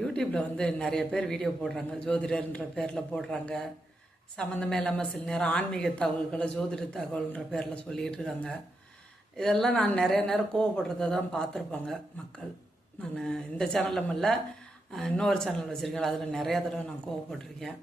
யூடியூப்பில் வந்து நிறைய பேர் வீடியோ போடுறாங்க. ஜோதிடர்ன்ற பேரில் போடுறாங்க. சம்மந்தமே இல்லாமல் சில நேரம் ஆன்மீக தகவல்களை ஜோதிட தகவல்ன்ற பேரில் சொல்லிகிட்டு இருக்காங்க. இதெல்லாம் நான் நிறைய நேரம் கோவப்படுறத தான் பார்த்துருப்பாங்க மக்கள். நான் இந்த சேனலும் இல்லை இன்னொரு சேனல் வச்சுருக்கேன். அதில் நிறையா தடவை நான் கோவப்பட்டிருக்கேன்.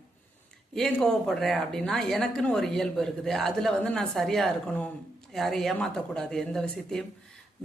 ஏன் கோவப்படுறேன் அப்படின்னா எனக்குன்னு ஒரு இயல்பு இருக்குது. அதில் வந்து நான் சரியாக இருக்கணும். யாரையும் ஏமாற்றக்கூடாது எந்த விஷயத்தையும்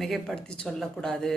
மிகைப்படுத்தி சொல்லக்கூடாது.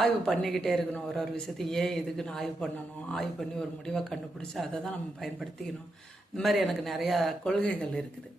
ஆய்வு பண்ணிக்கிட்டே இருக்கணும் ஒரு ஒரு விஷயத்தையும். ஏன் எதுக்குன்னு ஆய்வு பண்ணணும்? ஆய்வு பண்ணி ஒரு முடிவை கண்டுபிடிச்சி அதை தான் நம்ம பயன்படுத்திக்கணும். இந்த மாதிரி எனக்கு நிறையா கொள்கைகள் இருக்குது.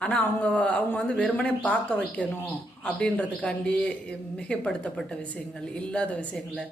ஆனால் அவங்க அவங்க வந்து வெறுமனே பார்க்க வைக்கணும் அப்படின்றதுக்காண்டி மிகைப்படுத்தப்பட்ட விஷயங்கள் இல்லாத விஷயங்களை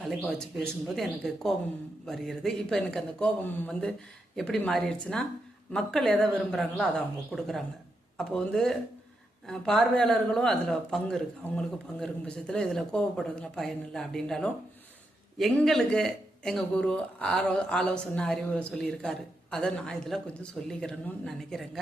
தலைப்பை வச்சு பேசும்போது எனக்கு கோபம் வருகிறது. இப்போ எனக்கு அந்த கோபம் வந்து எப்படி மாறிடுச்சுன்னா மக்கள் எதை விரும்புகிறாங்களோ அதை அவங்க கொடுக்குறாங்க. அப்போ வந்து பார்வையாளர்களும் அதில் பங்கு இருக்குது அவங்களுக்கு பங்கு இருக்கும் பட்சத்தில் இதில் கோவப்படுறதுல பயன் இல்லை அப்படின்றாலும் எங்களுக்கு எங்கள் குரு ஆரோ ஆலோசனை அறிவுரை சொல்லியிருக்காரு. அதை நான் இதில் கொஞ்சம் சொல்லிக்கிறேன்னு நினைக்கிறேங்க.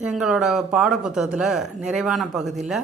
எங்களோட பாடப்புத்தகத்தில் நிறைவான பகுதியில்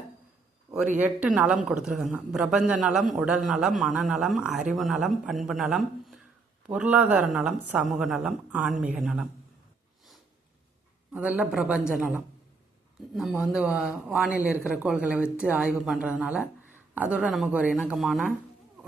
ஒரு எட்டு நலம் கொடுத்துருக்காங்க. பிரபஞ்ச நலம் உடல் நலம் மனநலம் அறிவு நலம் பண்பு நலம் பொருளாதார நலம் சமூக நலம் ஆன்மீக நலம். முதல்ல பிரபஞ்ச நலம். நம்ம வந்து வா வானில் இருக்கிற கோள்களை வச்சு ஆய்வு பண்ணுறதுனால அதோட நமக்கு ஒரு இணக்கமான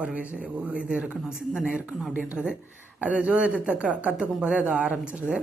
ஒரு விஷய இது இருக்கணும் சிந்தனை இருக்கணும் அப்படின்றது. அது ஜோதிடத்தை க கற்றுக்கும் போதே அது ஆரம்பிச்சிருது.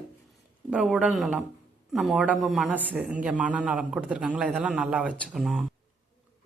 அப்புறம் உடல் நலம். நம்ம உடம்பு மனசு இங்கே மனநலம் கொடுத்துருக்காங்களா? இதெல்லாம் நல்லா வச்சுக்கணும்.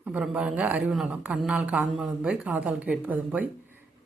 அப்புறம் பாருங்க அறிவு நலம். கண்ணால் காண்பதும் போய் காதால் கேட்பதும் போய்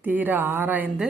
தீர ஆராய்ந்து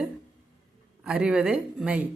அறிவதே மெய்.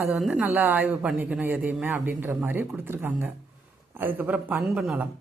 அது வந்து நல்லா ஆய்வு பண்ணிக்கணும் எதையுமே அப்படின்ற மாதிரி கொடுத்துருக்காங்க. அதுக்கப்புறம் பண்பு நலம்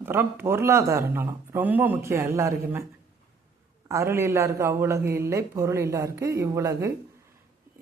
அப்புறம் பொருளாதார நலம் ரொம்ப முக்கியம் எல்லாருக்குமே. அருள் இல்லாருக்கு அவ்வுலகு இல்லை பொருள் இல்லாருக்கு இவ்வுலகு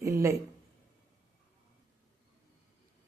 இல்லை.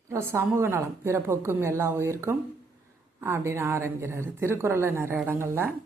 அப்புறம் சமூக நலம் பிறப்புக்கும் எல்லா உயிருக்கும் அப்படின்னு ஆரம்பிக்கிறாரு. திருக்குறளில் நிறைய இடங்களில்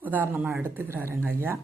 உதாரணமாக எடுத்துக்கிறாருங்க ஐயா.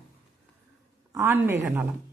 ஆன்மீக நலம்.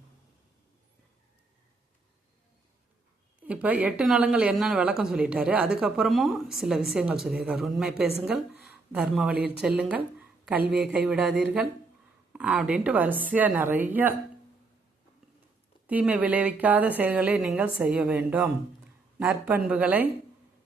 இப்போ எட்டு நலங்கள் என்னன்னு விளக்கம் சொல்லிட்டாரு. அதுக்கப்புறமும் சில விஷயங்கள் சொல்லியிருக்காரு. உண்மை பேசுங்கள் தர்ம வழியில் செல்லுங்கள் கல்வியை கைவிடாதீர்கள் அப்படின்ட்டு வரிசையாக நிறைய தீமை விளைவிக்காத செயல்களை நீங்கள் செய்ய வேண்டும். நற்பண்புகளை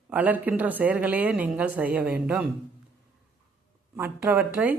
வளர்க்கின்ற செயல்களையே நீங்கள் செய்ய வேண்டும். மற்றவற்றை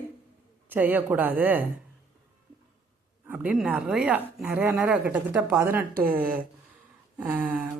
செய்யக்கூடாது அப்படின்னு நிறையா நிறையா நிறையா கிட்டத்தட்ட பதினெட்டு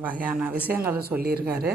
வகையான விஷயங்களை சொல்லியிருக்காரு.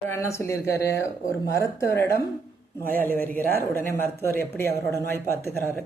என்ன சொல்லியிருக்காரு? ஒரு மருத்துவரிடம் நோயாளி வருகிறார். உடனே மருத்துவர் எப்படி அவரோட நோய் பார்த்துக்கிறாரு?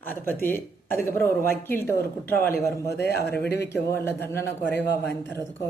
அதை பற்றி அதுக்கப்புறம் ஒரு வக்கீல்கிட்ட ஒரு குற்றவாளி வரும்போது அவரை விடுவிக்கவோ இல்லை தண்டனை குறைவாக வாங்கி தரதுக்கோ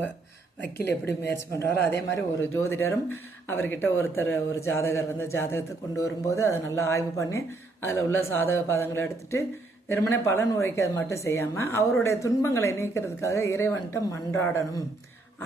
வக்கீல் எப்படி முயற்சி பண்ணுறாரோ அதே மாதிரி ஒரு ஜோதிடரும் அவர்கிட்ட ஒருத்தர் ஒரு ஜாதகர் வந்து ஜாதகத்தை கொண்டு வரும்போது அதை நல்லா ஆய்வு பண்ணி அதில் உள்ள சாதக பாதங்களை எடுத்துகிட்டு வெறுமனே பலன் உரைக்கிறது மட்டும் செய்யாமல் அவருடைய துன்பங்களை நீக்கிறதுக்காக இறைவன்கிட்ட மன்றாடணும்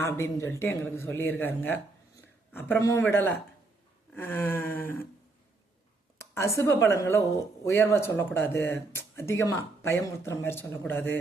அப்படின்னு சொல்லிட்டு எங்களுக்கு சொல்லியிருக்காருங்க. அப்புறமும் விடலை. அசுப பலன்களை உயர்வாக சொல்லக்கூடாது. அதிகமாக பயமுறுத்துற மாதிரி சொல்லக்கூடாது.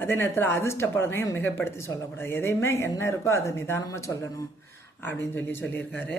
அதே நேரத்தில் அதிர்ஷ்ட பலனையும் மிகப்படுத்தி சொல்லக்கூடாது. எதையுமே என்ன இருக்கோ அதை நிதானமாக சொல்லணும் அப்படின்னு சொல்லி சொல்லியிருக்காரு.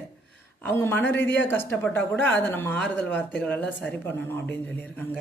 அவங்க மன ரீதியாக கஷ்டப்பட்டால் கூட அதை நம்ம ஆறுதல் வார்த்தைகளெல்லாம் சரி பண்ணணும் அப்படின்னு சொல்லியிருக்காங்க.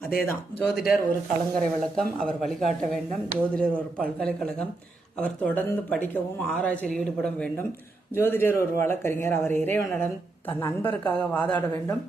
அதே தான் ஜோதிடர் ஒரு கலங்கரை விளக்கம் அவர் வழிகாட்ட வேண்டும். ஜோதிடர் ஒரு பல்கலைக்கழகம் அவர் தொடர்ந்து படிக்கவும் ஆராய்ச்சியில் ஈடுபட வேண்டும். ஜோதிடர் ஒரு வழக்கறிஞர் அவர் இறைவனிடம் தன் நண்பருக்காக வாதாட வேண்டும்.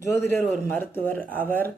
ஜோதிடர் ஒரு மருத்துவர் அவர்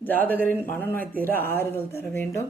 ஜாதகரின் மனநோய் தீர ஆறுதல் தர வேண்டும்.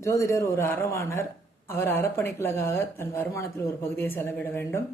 ஜோதிடர் ஒரு அறவாணர் அவர் அறப்பணிகளுக்காக தன் வருமானத்தில் ஒரு பகுதியை செலவிட வேண்டும்.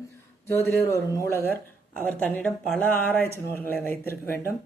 ஜோதிடர் ஒரு நூலகர் அவர் தன்னிடம் பல ஆராய்ச்சி நூல்களை வைத்திருக்க வேண்டும்.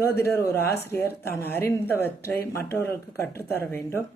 ஜோதிடர் ஒரு ஆசிரியர். தான் அறிந்தவற்றை மற்றவர்களுக்கு கற்றுத்தர வேண்டும்.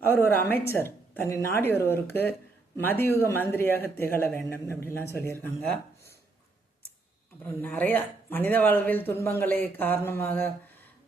அவர் ஒரு அமைச்சர். தன்னை நாடி ஒருவருக்கு மதியுக மந்திரியாக திகழ வேண்டும் அப்படிலாம் சொல்லியிருக்காங்க. அப்புறம் நிறையா மனித வாழ்வில் துன்பங்களை காரணமாக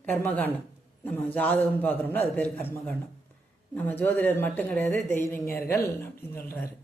கர்மகாண்டம். நம்ம ஜாதகம் பார்க்குறோம்ல அது பேர் கர்மகாண்டம். நம்ம ஜோதிடர் மட்டும் கிடையாது தெய்வீங்கர்கள் அப்படின்னு சொல்கிறாரு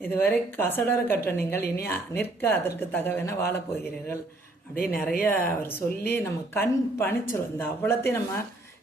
இதுவரை கசடர கற்ற நீங்கள் இனி நிற்க அதற்கு தகவென வாழப் போகிறீர்கள் அப்படியே நிறைய அவர் சொல்லி நம்ம கண் பணிச்சிரும். இந்த அவ்வளோத்தையும் நம்ம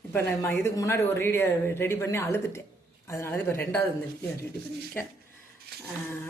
இப்போ நம்ம இதுக்கு முன்னாடி ஒரு ரீடியோ ரெடி பண்ணி அழுதுட்டேன். அதனால இப்போ ரெண்டாவது இந்த வீடியோ ரெடி பண்ணியிருக்கேன்.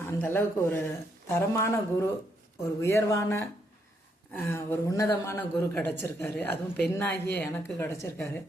அந்த அளவுக்கு ஒரு தரமான குரு ஒரு உயர்வான ஒரு உன்னதமான குரு கிடச்சிருக்காரு. அதுவும் பெண்ணாகிய எனக்கு கிடச்சிருக்காரு.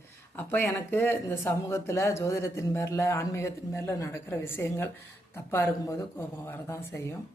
அப்போ எனக்கு இந்த சமூகத்தில் ஜோதிடத்தின் மேரில் ஆன்மீகத்தின் மேரில் நடக்கிற விஷயங்கள் தப்பாக இருக்கும்போது கோபம் வரதான் செய்யும்.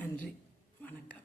நன்றி. வணக்கம்.